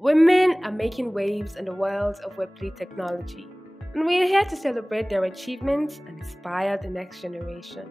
Women are making waves in the world of Web3 technology, and we are here to celebrate their achievements and inspire the next generation.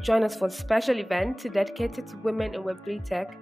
Join us for a special event dedicated to women in Web3 tech,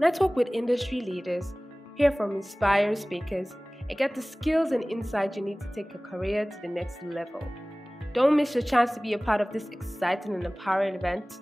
network with industry leaders, hear from inspiring speakers, and get the skills and insights you need to take your career to the next level. Don't miss your chance to be a part of this exciting and empowering event.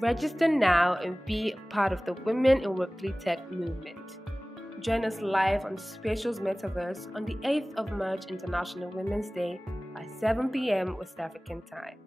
Register now and be a part of the Women in Web3 Tech movement. Join us live on Spatial's Metaverse on the 8th of March International Women's Day by 7 p.m. West African time.